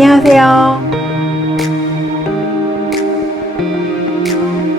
안녕하세요.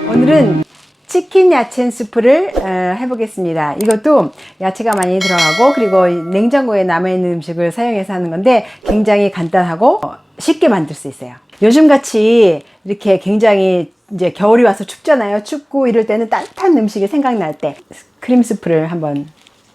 오늘은 치킨 야채 수프를 어, 해보겠습니다. 이것도 야채가 많이 들어가고 그리고 냉장고에 남아있는 음식을 사용해서 하는 건데 굉장히 간단하고 어, 쉽게 만들 수 있어요. 요즘 같이 이렇게 굉장히 이제 겨울이 와서 춥잖아요. 춥고 이럴 때는 따뜻한 음식이 생각날 때 크림 수프를 한번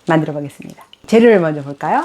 만들어 보겠습니다. 재료를 먼저 볼까요?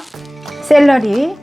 샐러리,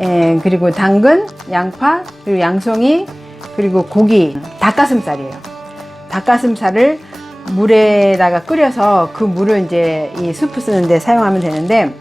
예, 그리고 당근, 양파, 그리고 양송이, 그리고 고기, 닭가슴살이에요. 닭가슴살을 물에다가 끓여서 그 물을 이제 이 수프 쓰는데 사용하면 되는데,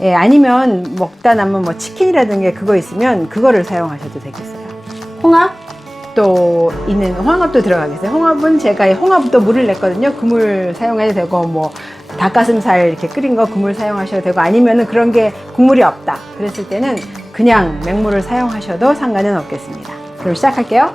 예, 아니면 먹다 남은 뭐 치킨이라든가 그거 있으면 그거를 사용하셔도 되겠어요. 홍합? 또 있는 홍합도 들어가겠어요. 홍합은 제가 홍합도 물을 냈거든요. 그물 사용해도 되고 뭐 닭가슴살 이렇게 끓인 거 그물 사용하셔도 되고 아니면은 그런 게 국물이 없다. 그랬을 때는 그냥 맹물을 사용하셔도 상관은 없겠습니다. 그럼 시작할게요.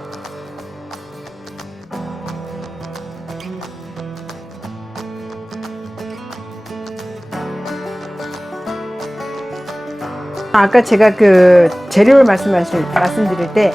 아까 제가 그 재료를 말씀하실, 말씀드릴 때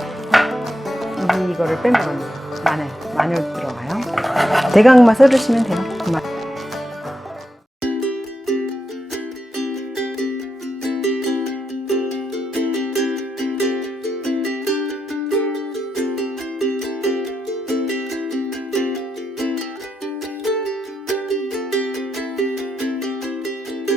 이거를 됩니다. 마늘, 마늘 들어가요. 대강만 썰으시면 돼요.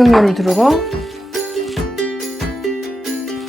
식용유를 두르고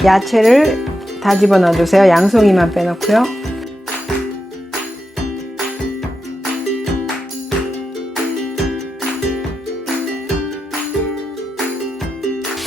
야채를 다 집어 넣어 주세요. 양송이만 빼놓고요.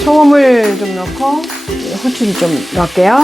소금을 좀 넣고 후추를 좀 넣을게요.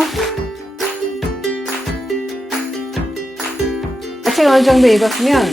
야채가 어느 정도 익었으면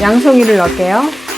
양송이를 넣을게요.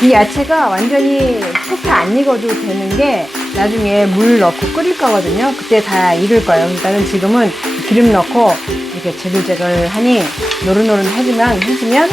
이 야채가 완전히 푹안 익어도 되는 게 나중에 물 넣고 끓일 거거든요. 그때 다 익을 거예요. 그러니까는 지금은 기름 넣고 이렇게 제글제글 하니 노릇노릇하지만 해주면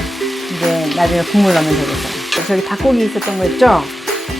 이제 나중에 국물 넣으면 되겠어요. 저기 닭고기 있었던 거 있죠?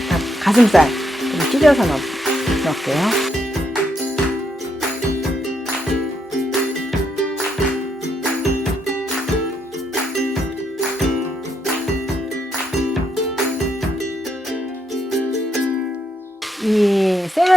닭, 가슴살 좀 찢어서 넣, 넣을게요.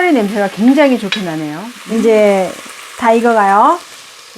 이 샐러리 냄새가 굉장히 좋게 나네요. 이제 다 익어가요.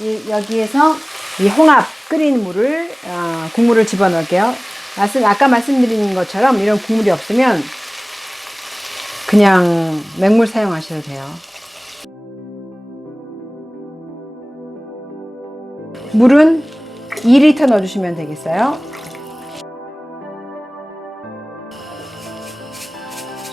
이, 여기에서 이 홍합 끓인 물을 어, 국물을 집어 넣을게요. 말씀 아까 말씀드린 것처럼 이런 국물이 없으면 그냥 맹물 사용하셔도 돼요. 물은 2리터 넣어주시면 되겠어요.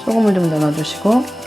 소금을 좀더 넣어주시고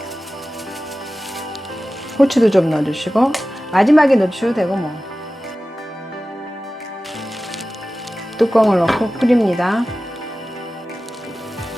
후추도 좀 넣어주시고 마지막에 넣어주셔도 되고 뭐. 뚜껑을 넣고 끓입니다.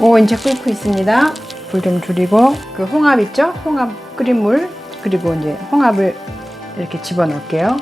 오 이제 끓고 있습니다. 불 좀 줄이고 그 홍합 있죠? 홍합 끓인 물. 그리고 이제 홍합을 이렇게 집어 넣을게요.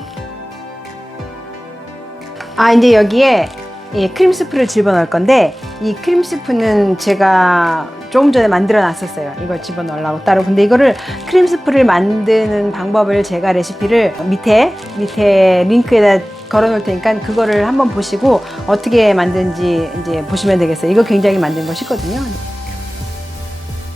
아 이제 여기에 이 크림 스프를 집어 넣을 건데 이 크림 스프는 제가 조금 전에 만들어 놨었어요. 이걸 집어 넣으려고 따로. 근데 이거를 크림 스프를 만드는 방법을 제가 레시피를 밑에 밑에 링크에다 걸어 놓을 테니까 그거를 한번 보시고 어떻게 만든지 이제 보시면 되겠어요. 이거 굉장히 만든 거 쉽거든요.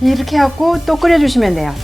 이렇게 하고 또 끓여 주시면 돼요.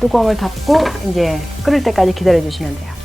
뚜껑을 닫고 이제 끓을 때까지 기다려 주시면 돼요.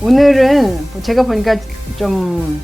오늘은 제가 보니까 좀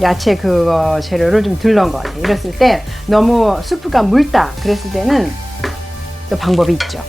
야채 그거 재료를 좀 덜 넣은 것 같아요. 이랬을 때 너무 수프가 묽다 그랬을 때는 또 방법이 있죠.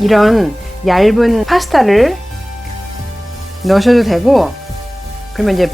이런 얇은 파스타를 넣으셔도 되고 그러면 이제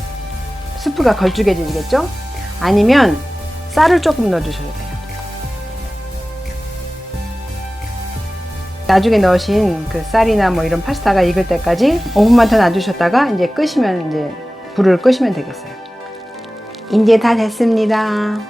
수프가 걸쭉해지겠죠? 아니면 쌀을 조금 넣어주셔도 돼요. 나중에 넣으신 그 쌀이나 뭐 이런 파스타가 익을 때까지 5분만 더 놔두셨다가 이제 끄시면 이제 불을 끄시면 되겠어요. 이제 다 됐습니다.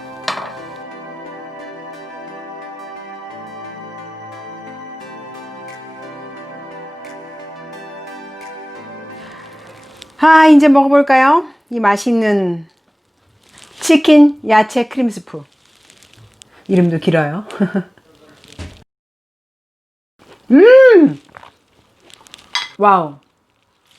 아, 이제 먹어볼까요? 이 맛있는 치킨 야채 크림 스프. 이름도 길어요. 음! 와우.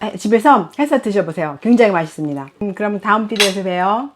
아, 집에서 해서 드셔보세요. 굉장히 맛있습니다. 음, 그럼 다음 비디오에서 봬요.